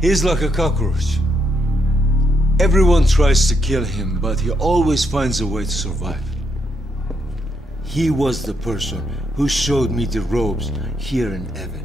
He's like a cockroach. Everyone tries to kill him, but he always finds a way to survive. He was the person who showed me the ropes here in Evin,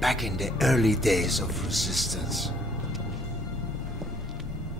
back in the early days of resistance.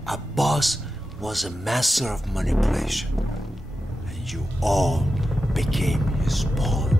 A boss was a master of manipulation, and you all became his pawns.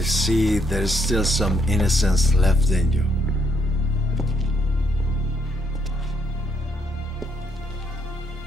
I see there's still some innocence left in you.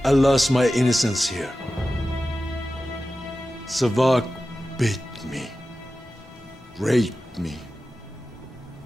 I lost my innocence here. Savak beat me, raped me,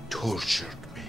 tortured me.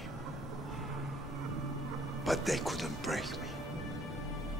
But they couldn't break me.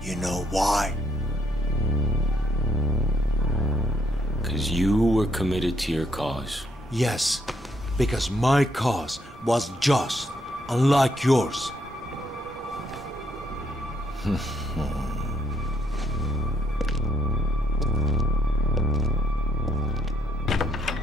You know why? Because you were committed to your cause. Yes, because my cause was just, unlike yours.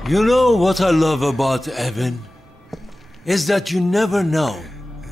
you know what I love about Evin? Is that you never know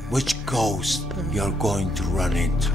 which ghost you're going to run into.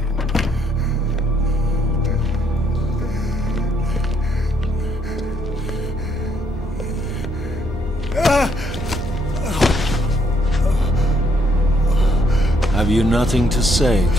Have you nothing to say to your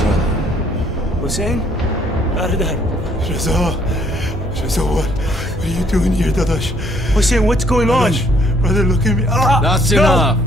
brother? Hussein? Ardar. Reza, Reza, what, what are you doing here, Dadash? Hussein, what's going on? Brother, look at me. Ah, That's no. enough.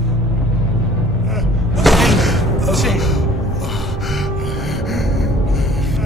Hussein.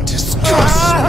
Disgust.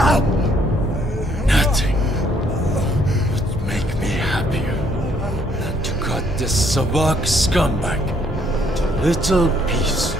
Nothing would make me happier than to cut this Savak scumbag to little pieces.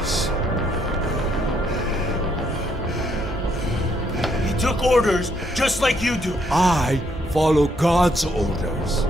He took orders just like you do. I follow God's orders.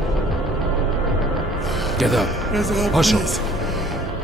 Get up. Reza, Hush up. please.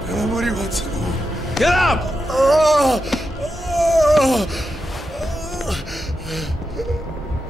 Tell him what he wants to know. Get up! Ah.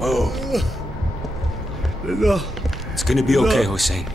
Oh, Reza, It's gonna be okay, Hussein.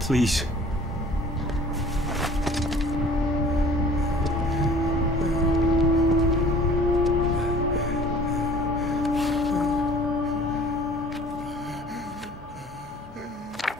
Please.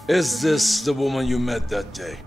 Is this the woman you met that day?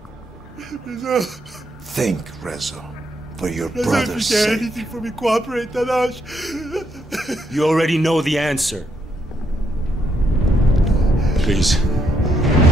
Reza, Think, Rezo, for your Reza, if brother's you care sake. anything for me, cooperate, Dadash. You already know the answer. Please.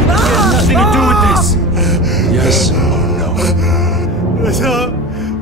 Nothing to do with this. Yes or no? Reza,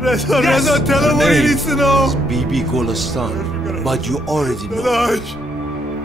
Reza, Yes. Reza, tell him what he Name needs to know. is Bibi Golistan. But you already know. Dadash.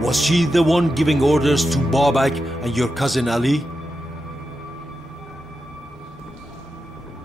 Was she the one giving orders to Babak and your cousin Ali?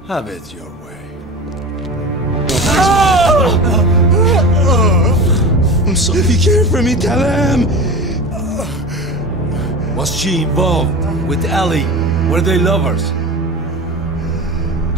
Have it your way. I'm sorry. If you care for me, tell him. Was she involved with Ali? Were they lovers?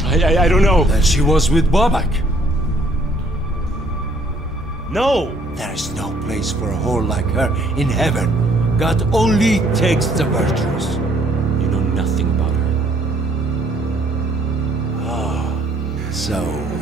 I, I, I don't know. Then she was with Babak. No. There is no place for a whore like her in heaven. God only takes the virtuous. You know nothing about her. Ah, so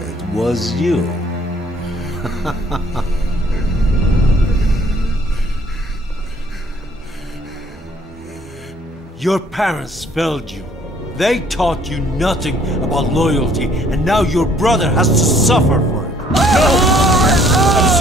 it was you. Your parents failed you. They taught you nothing about loyalty, and now your brother has to suffer for it. I'm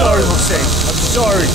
sorry, Hussein. I'm sorry.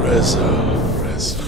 Reza, Reza.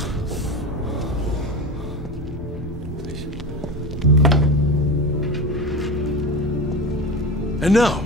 And now,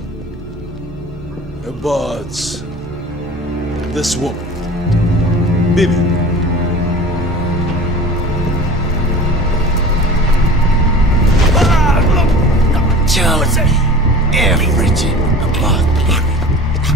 about this woman, Bibi. Tell me everything about Bibi.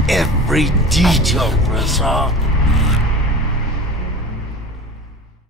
Every detail, Reza.